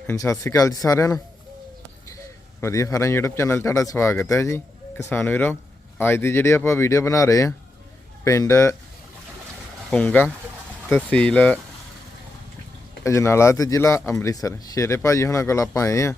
ਹਾਂਜੀ, ਸਤਿ ਸ਼੍ਰੀ ਅਕਾਲ ਜੀ ਸਾਰਿਆਂ ਨੂੰ। ਵਧੀਆ ਫਾਰਮ YouTube ਚੈਨਲ ਤੁਹਾਡਾ ਸਵਾਗਤ ਹੈ ਜੀ। ਕਿਸਾਨ ਵੀਰੋ, ਅੱਜ ਦੀ ਜਿਹੜੀ ਆਪਾਂ ਵੀਡੀਓ ਬਣਾ ਰਹੇ ਆ ਪਿੰਡ ਪੁੰਗਾ ਤਹਿਸੀਲ ਅਜਨਾਲਾ ਤੇ ਜ਼ਿਲ੍ਹਾ ਅੰਮ੍ਰਿਤਸਰ। ਸ਼ੇਰੇ ਭਾਜੀ ਹੁਣਾਂ ਕੋਲ ਆਪਾਂ ਆਏ ਆ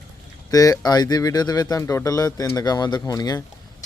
ਤੇ ਅੱਜ ਦੀ ਵੀਡੀਓ ਦੇ ਵਿੱਚ ਤੁਹਾਨੂੰ ਟੋਟਲ ਤਿੰਨ ਗਾਵਾਂ ਦਿਖਾਉਣੀਆਂ।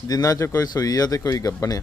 ਜਿਨ੍ਹਾਂ 'ਚ ਕੋਈ ਸੂਈ ਆ ਤੇ ਕੋਈ ਗੱਭਣ ਆ।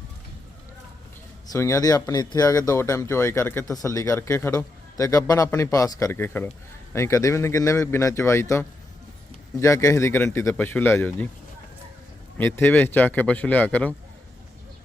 ਸੂਈਆਂ ਦੀ ਆਪਣੀ ਇੱਥੇ ਆ ਕੇ ਦੋ ਟਾਈਮ ਚਵਾਈ ਕਰਕੇ ਤਸੱਲੀ ਕਰਕੇ ਖੜੋ। ਤੇ ਗੱਬਨ ਆਪਣੀ ਪਾਸ ਕਰਕੇ ਖੜੋ। ਅਸੀਂ ਕਦੇ ਵੀ ਨਹੀਂ ਕਿੰਨੇ ਵੀ ਬਿਨਾਂ ਚਵਾਈ ਤੋਂ ਜਾਂ ਕਿਸੇ ਦੀ ਗਾਰੰਟੀ ਤੇ ਪਸ਼ੂ ਲੈ ਜਾਓ ਜੀ। ਇੱਥੇ ਵੇਚ ਚਾ ਕੇ ਪਸ਼ੂ ਲਿਆ ਕਰੋ।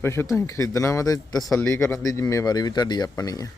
ਪਸ਼ੂ ਤੁਸੀਂ ਖਰੀਦਣਾ ਵਾ ਤੇ ਤਸੱਲੀ ਕਰਨ ਦੀ ਜ਼ਿੰਮੇਵਾਰੀ ਵੀ ਤੁਹਾਡੀ ਆਪਣੀ ਹੈ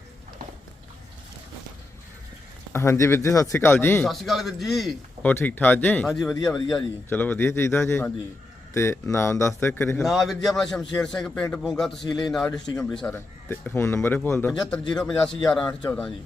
ਹਾਂਜੀ ਵੀਰ ਜੀ ਸਤਿ ਸ਼੍ਰੀ ਅਕਾਲ ਜੀ। ਸਤਿ ਸ਼੍ਰੀ ਅਕਾਲ ਵੀਰ ਜੀ। ਹੋ ਠੀਕ ਠਾਕ ਜੀ? ਹਾਂਜੀ ਵਧੀਆ ਵਧੀਆ ਜੀ। ਚਲੋ ਵਧੀਆ ਚਾਹੀਦਾ ਜੀ। ਹਾਂਜੀ। ਤੇ ਨਾਮ ਦੱਸ ਦੇ ਕਰੀ ਫਿਰ। ਨਾਂ ਵੀਰ ਜੀ ਆਪਣਾ ਸ਼ਮਸ਼ੇਰ ਸਿੰਘ ਪਿੰਡ ਬੁੰਗਾ ਤਹਿਸੀਲ ਨਾਲ ਡਿਸਟ੍ਰਿਕਟ ਅੰਮ੍ਰਿਤਸਰ। ਤੇ ਫੋਨ ਨੰਬਰ ਹੀ ਬੋਲ ਦੋ 7508511814 ਜੀ।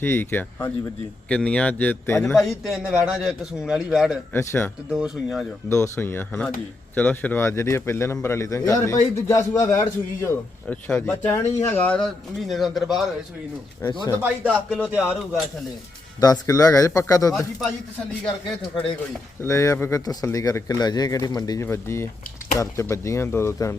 ਠੀਕ ਆ ਹਾਂਜੀ ਵੀਰ ਜੀ। ਕਿੰਨੀਆਂ ਅੱਜ ਅੱਜ ਤਿੰਨ ਭਾਜੀ ਤਿੰਨ ਵੈੜਾਂ ਜੋ ਇੱਕ ਸੂਣ ਵਾਲੀ ਵੈੜ ਅੱਛਾ। ਤੇ ਦੋ ਸੂਈਆਂ ਜੋ। ਦੋ ਸੂਈਆਂ ਹਨਾ? ਹਾਂਜੀ। ਚਲੋ ਸ਼ੁਰੂਆਤ ਜਿਹੜੀ ਆ ਪਹਿਲੇ ਨੰਬਰ ਵਾਲੀ ਤੋਂ ਕਰ ਯਾਰ ਲਈ। ਭਾਈ ਦੂਜਾ ਸੂਆ ਵੈੜ ਸੂਈ ਜੋ। ਅੱਛਾ ਜੀ। ਬੱਚਾ ਨਹੀਂ ਹੈਗਾ ਇਹਦਾ ਮਹੀਨੇ ਦੇ ਅੰਦਰ ਬਾਹਰ ਹੋਏ ਸੂਈ ਨੂੰ। ਅੱਛਾ। ਦੁੱਧ ਭਾਈ 10 ਕਿਲੋ ਤਿਆਰ ਹੋਊਗਾ ਥੱਲੇ। 10 ਕਿਲੋ ਹੈਗਾ ਜੀ ਪੱਕਾ ਦੁੱਧ? ਬਾਕੀ ਭਾਜੀ ਤਸੱਲੀ ਕਰਕੇ ਇੱਥੋਂ ਖੜੇ ਕੋਈ। ਲੈ ਆ ਕੋਈ ਤਸੱਲੀ ਕਰਕੇ ਲੈ ਜਾਏ ਕਿਹੜੀ ਮੰਡੀ 'ਚ ਵੱਜੀ ਹੈ ਘਰ 'ਚ ਵੱਜੀਆਂ ਦੋ ਦੋ ਟਾਈਮ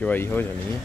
ਚਵਾਈ ਹੋ ਜਾਣੀ ਹੈ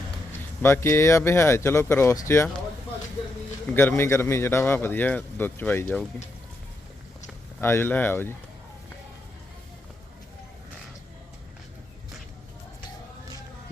ਬਾਕੀ ਇਹ ਆ ਵੀ ਹੈ ਚਲੋ ਕਰੋਸ 'ਚ ਆ। ਗਰਮੀ ਗਰਮੀ ਜਿਹੜਾ ਵਾ ਵਧੀਆ ਦੁੱਧ ਚਵਾਈ ਜਾਊਗੀ। ਆਜੋ ਲੈ ਆਓ ਜੀ।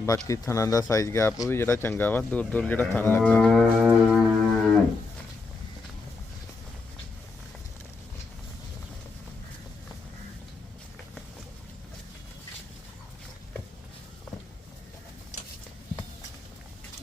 ਬਾਕੀ ਥਣਾ ਦਾ ਸਾਈਜ਼ ਗੈਪ ਵੀ ਜਿਹੜਾ ਚੰਗਾ ਵਾ ਦੂਰ ਦੂਰ ਜਿਹੜਾ ਥਣ ਲੱਗਾ।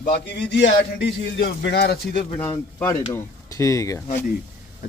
ਬਾਕੀ ਵੀ ਜੀ ਹੈ ਠੰਡੀ ਸੀਲ ਜੋ ਬਿਨਾ ਰੱਸੀ ਤੋਂ ਬਿਨਾ ਪਹਾੜੇ ਤੋਂ। ਠੀਕ ਹੈ। ਹਾਂਜੀ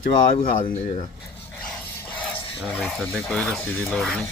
ਚਵਾ ਵਿਖਾ ਦਿੰਦੇ ਜਿਹੜਾ ਆ ਵੇ ਸਾਡੇ ਕੋਈ ਰੱਸੀ ਦੀ ਲੋੜ ਨਹੀਂ।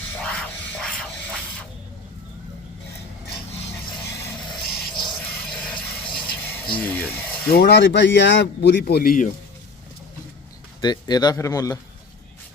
ਠੀਕ ਹੈ ਜੀ। ਜੋੜਾ ਰੀ ਭਾਈ ਐ ਪੂਰੀ ਪੋਲੀ ਜੋ ਤੇ ਇਹਦਾ ਫਿਰ ਮੁੱਲ?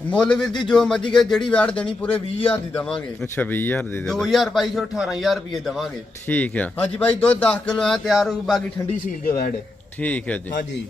ਮੁੱਲ ਵੀਰ ਜੀ ਜੋ ਮਰਜ਼ੀ ਕੇ ਜਿਹੜੀ ਵੈਟ ਦੇਣੀ ਪੂਰੇ 20000 ਦੀ ਦਵਾਂਗੇ। ਅੱਛਾ 20000 ਦੀ ਦੇ ਦਿਓ। 2000 ਪਾਈ ਛੋ 18000 ਰੁਪਏ ਦਵਾਂਗੇ। ਠੀਕ ਹੈ ਹਾਂਜੀ ਭਾਈ ਦੁੱਧ 10 ਕਿਲੋ ਆ ਤਿਆਰ ਹੋ ਬਾਕੀ ਠੰਡੀ ਸੀਲ ਜੋ ਵੈਟ ਠੀਕ ਹੈ ਜੀ। ਹਾਂਜੀ।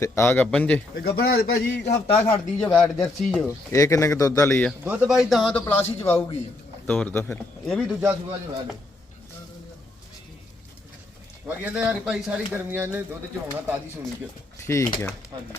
ਤੇ ਆ ਗੱਬਨ ਜੇ? ਤੇ ਗੱਬਣਾ ਦੇ ਭਾਜੀ ਹਫਤਾ ਖੜਦੀ ਜੋ ਵੈਟ ਜਰਸੀ ਜੋ। ਇਹ ਕਿੰਨੇ ਕ ਦੁੱਧ ਵਾਲੀ ਆ? ਦੁੱਧ ਭਾਈ ਤਾਂ ਤੋਂ ਪਲਾਸੀ ਚਵਾਊਗੀ ਤੋਰ ਦੋ ਫਿਰ। ਇਹ ਵੀ ਦੂਜਾ ਸੂਆ ਜੋ ਵੈਟ ਬਾਕੀ ਇਹਦੇ ਯਾਰ ਭਾਈ ਸਾਰੀ ਗਰਮੀਆਂ ਨੇ ਦੁੱਧ ਚਵਾਉਣਾ ਤਾਜੀ ਸੁਣੀ ਚ। ਠੀਕ ਹੈ ਹਾਂਜੀ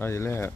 ਆ ਜੀ ਲੈ ਆ।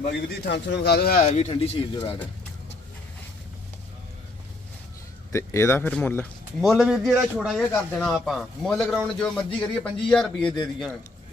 ਬਾਕੀ ਵੀ ਥਾਂਸਨ ਵਿਖਾ ਦੋ ਹੈ ਵੀ ਠੰਡੀ ਸੀਲ ਜੋ ਵੈਟ ਤੇ ਇਹਦਾ ਫਿਰ ਮੁੱਲ? ਮੁੱਲ ਵੀਰ ਜੀ ਇਹਦਾ ਛੋਟਾ ਜਿਹਾ ਕਰ ਦੇਣਾ ਆਪਾਂ। ਮੁੱਲ ਕਰਾਉਣ ਜੋ ਮਰਜ਼ੀ ਕਰੀਏ 25000 ਰੁਪਏ ਦੇ ਦੀਆਂ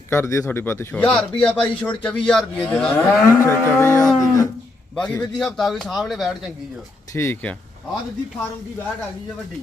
ਕਰ ਦਈਏ ਥੋੜੀ ਬਾਤੀ ਛੋੜ 1000 ਰੁਪਿਆ ਭਾਈ ਛੋੜ 24000 ਰੁਪਏ ਦੇ ਦਾਂਗੇ। ਅੱਛਾ 24000 ਦੀ ਦੇ। ਬਾਕੀ ਵੀਰ ਜੀ ਹਫਤਾ ਵੀ ਸਾਹਮਣੇ ਬੈਠ ਚੰਗੀ ਜੋ। ਠੀਕ ਹੈ ਆਹ ਵੀਰ ਜੀ ਫਾਰਮ ਦੀ ਬੈਠ ਆ ਗਈ ਜੋ ਵੱਡੀ।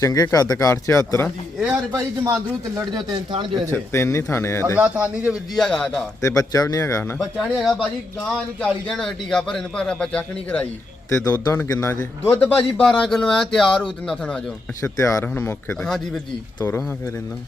ਚੰਗੇ ਕੱਦ ਕਾਠ 74 ਹਾਂਜੀ ਇਹ ਹਰ ਭਾਈ ਜਮਾਂਦਰੂ ਤਿੱਲੜ ਜੋ ਤਿੰਨ ਥਾਣ ਜੋ ਅੱਛਾ ਇਹਦੇ ਤਿੰਨ ਹੀ ਥਾਣੇ ਆ ਇਹਦੇ। ਅਗਲਾ ਥਾਨੀ ਜੋ ਵੀਰ ਜੀ ਹੈਗਾ ਇਹਦਾ ਤੇ। ਬੱਚਾ ਵੀ ਨਹੀਂ ਹੈਗਾ ਹਨਾ? ਬੱਚਾ ਨਹੀਂ ਹੈਗਾ ਬਾਜੀ ਗਾਂ ਇਹਨੂੰ 40 ਦਿਨ ਹੋਏ ਟੀਕਾ ਭਰੇ ਨੂੰ ਪਰ ਬੱਚਾ ਕਿ ਨਹੀਂ ਕਰਾਈ। ਤੇ ਦੁੱਧ ਹੁਣ ਕਿੰਨਾ ਜੇ? ਦੁੱਧ ਭਾਜੀ 12 ਕਿਲੋ ਐ ਤਿਆਰ ਹੋ ਤੇ ਨਥਣਾ ਜੋ ਅੱਛਾ ਤਿਆਰ ਹੁਣ ਮੌਕੇ ਤੇ। ਹਾਂਜੀ ਵੀਰ ਜੀ। ਤੋਰੋ ਹਾਂ ਫਿਰ ਇਹਨਾਂ ਨੂੰ।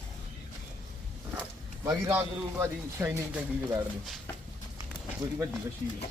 ਬਾਕੀ ਰੰਗ ਰੂ ਭਾਜੀ ਸ਼ਾਈਨਿੰਗ ਚੰਗੀ ਜੋ ਬੈਠ ਦੀ। ਕੋਈ ਵੱਡੀ ਹੈ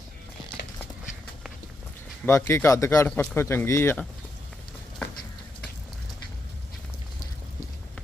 ਬਾਕੀ ਕੱਦ ਕਾਠ ਪੱਖੋਂ ਚੰਗੀ ਆ।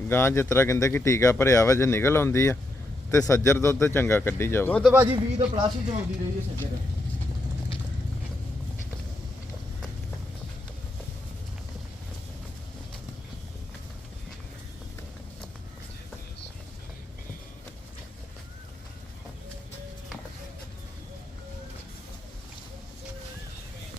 ਗਾਂ ਜਿਸ ਤਰ੍ਹਾਂ ਕਹਿੰਦੇ ਕਿ ਟੀਕਾ ਭਰਿਆ ਵਾ ਜੇ ਨਿਕਲ ਆਉਂਦੀ ਆ ਤੇ ਸੱਜਰ ਦੁੱਧ ਚੰਗਾ ਕੱਢੀ ਜਾਊ ਦੁੱਧ ਭਾਜੀ 20 ਤੋਂ ਪਲੱਸ ਹੀ ਚੋਂਦੀ ਰਹੀ ਹੈ ਸੱਜਰ।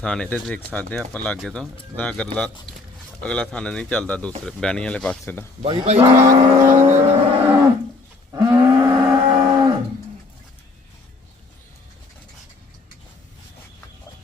ਥਾਣੇ ਤੇ ਦੇਖ ਸਕਦੇ ਆਪਾਂ ਲਾਗੇ ਤੋਂ ਦਾ ਅਗਲਾ ਅਗਲਾ ਥਾਣਾ ਨਹੀਂ ਚੱਲਦਾ ਦੂਸਰੇ ਬੈਣੀ ਵਾਲੇ ਪਾਸੇ ਦਾ। ਬਾਈ ਭਾਈ ਚਲਾ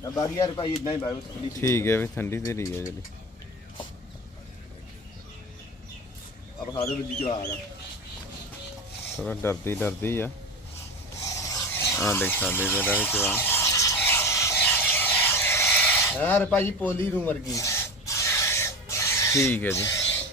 ਨਾ ਬਾਕੀ ਯਾਰ ਭਾਈ ਇਦਾਂ ਹੀ ਬਾਈ ਥੋੜੀ ਠੀਕ ਹੈ ਵੀ ਠੰਡੀ ਤੇ ਰਹੀ ਹੈ ਜਿਹੜੀ। ਆਪ ਖਾ ਦੇ ਵਿੱਚ ਚਲਾ ਆ ਥੋੜਾ ਡਰਦੀ ਡਰਦੀ ਆ। ਆ ਦੇਖ ਸਕਦੇ ਜਿਹੜਾ ਵਿੱਚ ਆ ਯਾਰ ਭਾਜੀ ਪੋਲੀ ਰੂ ਵਰਗੀ। ਠੀਕ ਹੈ ਜੀ।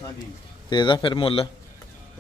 ਹਾਂਜੀ। ਤੇ ਇਹਦਾ ਫਿਰ ਮੁੱਲ?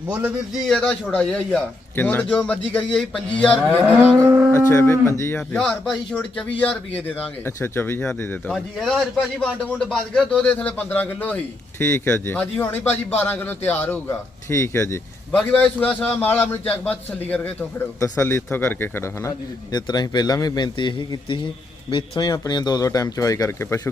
ਮੁੱਲ ਵੀਰ ਜੀ ਇਹਦਾ ਛੋੜਾ ਜਿਹਾ ਹੀ ਆ। ਕਿੰਨਾ? ਮੁੱਲ ਜੋ ਮਰਜ਼ੀ ਕਰੀਏ 25000 ਰੁਪਏ ਦੇ ਦਾਂਗੇ। ਅੱਛਾ ਵੀ 25000 ਦੀ? ਯਾਰ ਭਾਜੀ ਛੋੜ 24000 ਰੁਪਏ ਦੇ ਦਾਂਗੇ। ਅੱਛਾ 24000 ਦੀ ਦੇ ਦੋ ਹਾਂਜੀ ਇਹਦਾ ਹਰ ਭਾਜੀ ਵੰਡ ਵੁੰਡ ਵੱਧ ਗਿਆ ਦੁੱਧ ਦੇ ਥਲੇ 15 ਕਿਲੋ ਹੀ ਠੀਕ ਹੈ ਜੀ। ਹਾਂਜੀ ਹੁਣੀ ਭਾਜੀ 12 ਕਿਲੋ ਤਿਆਰ ਹੋਊਗਾ। ਠੀਕ ਹੈ ਜੀ। ਬਾਕੀ ਭਾਈ ਸੁਆ ਸੁਆ ਮਾਲ ਆਪਣੀ ਚੱਕ ਬਾਤ ਤਸੱਲੀ ਕਰਕੇ ਇੱਥੋਂ ਖੜੋ ਤਸੱਲੀ ਇੱਥੋਂ ਕਰਕੇ ਖੜੋ ਹਨਾ? ਹਾਂਜੀ ਵੀਰ ਜੀ। ਜਿਸ ਤਰ੍ਹਾਂ ਹੀ ਪਹਿਲਾਂ ਵੀ ਬੇਨਤੀ ਇਹੀ ਕੀਤੀ ਸੀ ਵੀ ਇੱਥੋਂ ਹੀ ਆਪਣੀਆਂ ਦੋ ਦੋ ਟਾਈਮ ਚਵਾਈ ਕਰਕੇ ਪਸ਼ੂ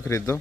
ਖਰੀਦੋ।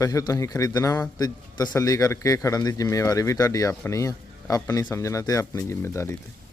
ਪਸ਼ੂ ਤੁਸੀਂ ਖਰੀਦਣਾ ਵਾ ਤੇ ਤਸੱਲੀ ਕਰਕੇ ਖੜਨ ਦੀ ਜ਼ਿੰਮੇਵਾਰੀ ਵੀ ਤੁਹਾਡੀ ਆਪਣੀ ਆ। ਆਪਣੀ ਸਮਝਣਾ ਤੇ ਆਪਣੀ ਜ਼ਿੰਮੇਵਾਰੀ ਤੇ।